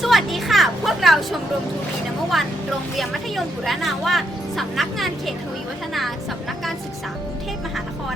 สวัสดีค่ะ พวกเราชมรมทูบีนัมวัน โรงเรียนมัธยมบุรณาวาสสำนักงานเขตทวีวัฒนา สำนักการศึกษากรุงเทพมหานคร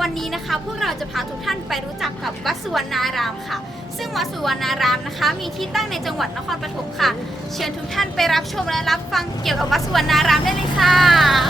วันนี้นะคะ พวกเราจะพาทุกท่านไปรู้จักกับวัดสุวรรณารามค่ะ ซึ่งวัดสุวรรณารามนะคะ มีที่ตั้งในจังหวัดนครปฐมค่ะ เชิญทุกท่านไปรับชมและรับฟังเกี่ยวกับวัดสุวรรณารามได้เลยค่ะ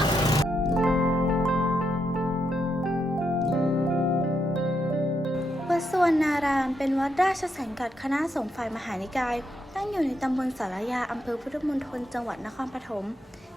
ารามเป็นวัดราชสังกัดคณะสงฆ์ฝ่ายมหานิกาย ตั้งอยู่ในตำบลสารยาอำเภอพุทธมณฑลจังหวัดนครปฐม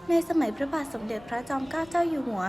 ในสมัยพระบาทสมเด็จพระจอมเกล้าเจ้าอยู่หัว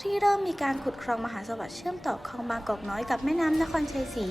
ที่เริ่มมีการขุดคลองมหาสวัสดิ์เชื่อมต่อคลองบางกอกน้อยกับแม่น้ำนครชัยศรี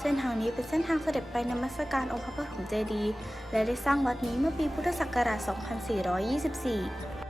เส้นทางนี้เป็นเส้นทางเสด็จไปนมัสการองค์พระปฐมเจดีย์และได้สร้างวัดนี้เมื่อปีพุทธศักราช 2424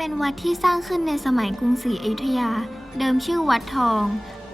เป็นวัดที่สร้างขึ้นในสมัยกรุงศรีอยุธยา เดิมชื่อวัดทอง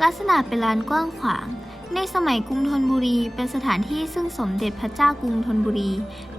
ลักษณะเป็นลานกว้างขวาง ในสมัยกรุงธนบุรี เป็นสถานที่ซึ่งสมเด็จพระเจ้ากรุงธนบุรี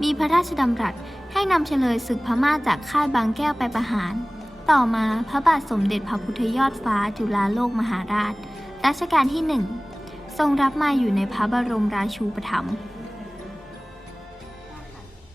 มีพระราชดำรัสให้นำเฉลยศึกพม่าจากค่ายบางแก้วไปประหาร ต่อมาพระบาทสมเด็จพระพุทธยอดฟ้าจุฬาโลกมหาราช รัชกาลที่หนึ่งทรงรับมาอยู่ในพระบรมราชูปถัมภ์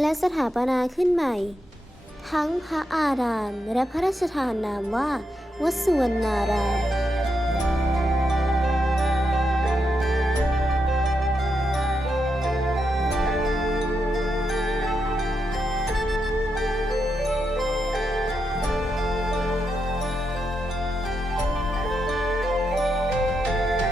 และสถาปนาขึ้นใหม่ ทั้งพระอาราม และพระราชทานนามว่า วัดสุวรรณาราม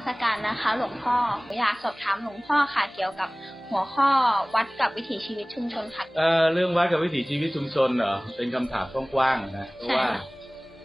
มัสการนะคะ หลวงพ่ออยากสอบถามหลวงพ่อค่ะ เกี่ยวกับหัวข้อวัดกับวิถีชีวิตชุมชนค่ะ เอ่อเรื่องวัดกับวิถีชีวิตชุมชนเหรอเป็นคำถามกว้างๆนะเพราะว่าใช่ค่ะ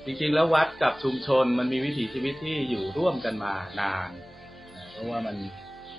จริงๆแล้ววัดกับชุมชนมันมีวิถีชีวิตที่อยู่ร่วมกันมานานนะเพราะว่ามัน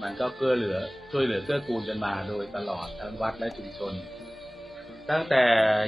มันก็เกื้อเหลือช่วยเหลือเกื้อกูลกันมาโดยตลอดทั้งวัดและชุมชน ตั้งแต่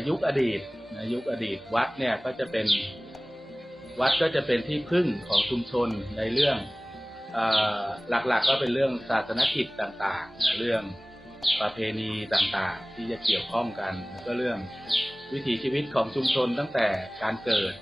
ยุคอดีตนะยุคอดีตวัดเนี่ยก็จะเป็นวัดก็จะเป็นที่พึ่งของชุมชนในเรื่องเอ่อ หลักๆก็เป็นเรื่องศาสนกิจต่างๆ เรื่องประเพณีต่างๆ ที่จะเกี่ยวข้องกันแล้วก็เรื่องวิถีชีวิตของชุมชนตั้งแต่การเกิด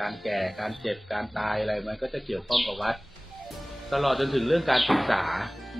การแก่ การเจ็บ การตายอะไรมันก็จะเกี่ยวข้องกับวัด ตลอดจนถึงเรื่องการศึกษา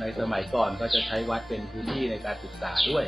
ในสมัยก่อนก็จะใช้วัดเป็นพื้นที่ในการศึกษาด้วย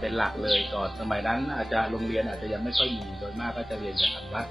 เป็นหลักเลยก่อนสมัยนั้นอาจจะโรงเรียนอาจจะยังไม่ค่อยมีโดยมากก็จะเรียนจากทางวัด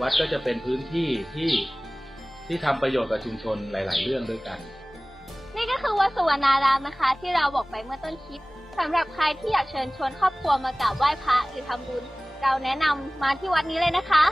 วัดก็จะเป็นพื้นที่ที่ ที่ทำประโยชน์กับชุมชนหลาย ๆ เรื่องด้วยกัน นี่ก็คือวัดสุวรรณารามนะคะ ที่เราบอกไปเมื่อต้นคลิปสำหรับใครที่อยากเชิญชวนครอบครัวมากราบไหว้พระหรือทำบุญ เราแนะนำมาที่วัดนี้เลยนะคะ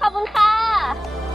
ขอบคุณค่ะ